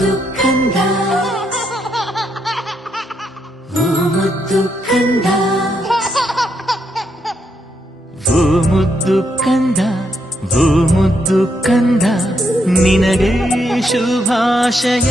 ಮುದ್ದು ಕಂದ ಓ ಮುದ್ದು ಕಂದ ಓ ಮುದ್ದು ಕಂದ ಓ ಮುದ್ದು ಕಂದ ನಿನಗೆ ಶುಭಾಶಯ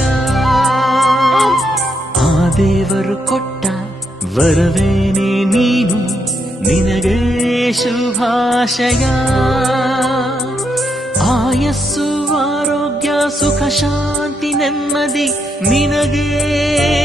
ಆ ದೇವರು ಕೊಟ್ಟ ವರವೇನೆ ನೀನು ನಿನಗೆ ಶುಭಾಶಯ ಆಯಸ್ಸು ಆರೋಗ್ಯ ಸುಖ, ಶಾಂತಿ, ನೆಮ್ಮದಿ ನಿನಗೆ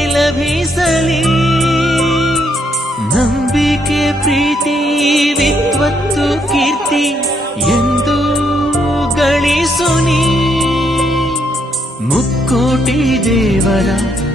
ಲಭಿಸಲಿ. ನಂಬಿಕೆ, ಪ್ರೀತಿ ವಿತ್ವತ್ತು ಕೀರ್ತಿ ಎಂದು ಗಳಿಸುನಿ ಮುಕ್ಕೋಟಿ ದೇವರ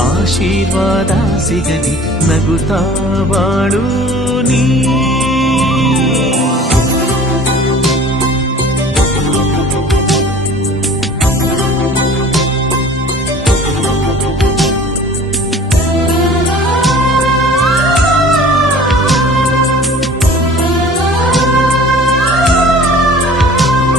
ಆಶೀರ್ವಾದ ಸಿಗಲಿ, ನಗುತ್ತಾ ಬಾಳು ನೀ.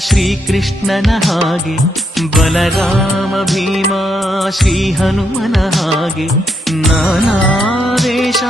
ಶ್ರೀಕೃಷ್ಣನ ಹಾಗೆ, ಬಲರಾಮ ಭೀಮ, ಶ್ರೀ ಹನುಮನ ಹಾಗೆ, ನಾನಾ ವೇಷ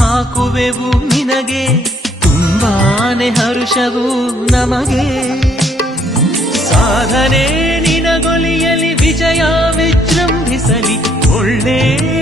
ಹಾಕುವೆವು ನಿನಗೆ, ತುಂಬಾನೆ ಹರುಷವು ನಮಗೆ. ಸಾಧನೆ ನಿನಗೊಲಿಯಲಿ, ವಿಜಯ ವಿಜೃಂಭಿಸಲಿ, ಒಳ್ಳೆ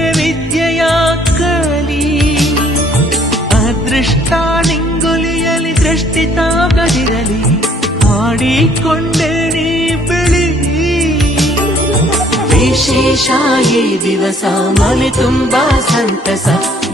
ವಿಶೇಷ ಈ ದಿವಸ ಮನೆ ತುಂಬಾ ಸಂತಸ.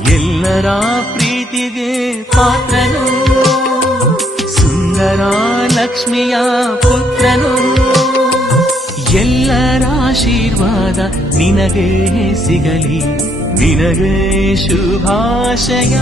ಎಲ್ಲರ ಪ್ರೀತಿಗೆ ಪಾತ್ರನು. ಸುಂದರ ಲಕ್ಷ್ಮಿಯ ಪುತ್ರನು. ಎಲ್ಲರ ಆಶೀರ್ವಾದ ನಿನಗೆ ಸಿಗಲಿ. ನಿನಗೆ ಶುಭಾಶಯ.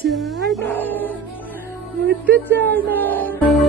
亲爱的，我的亲爱的。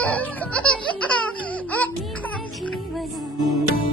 我爱你你爱情为何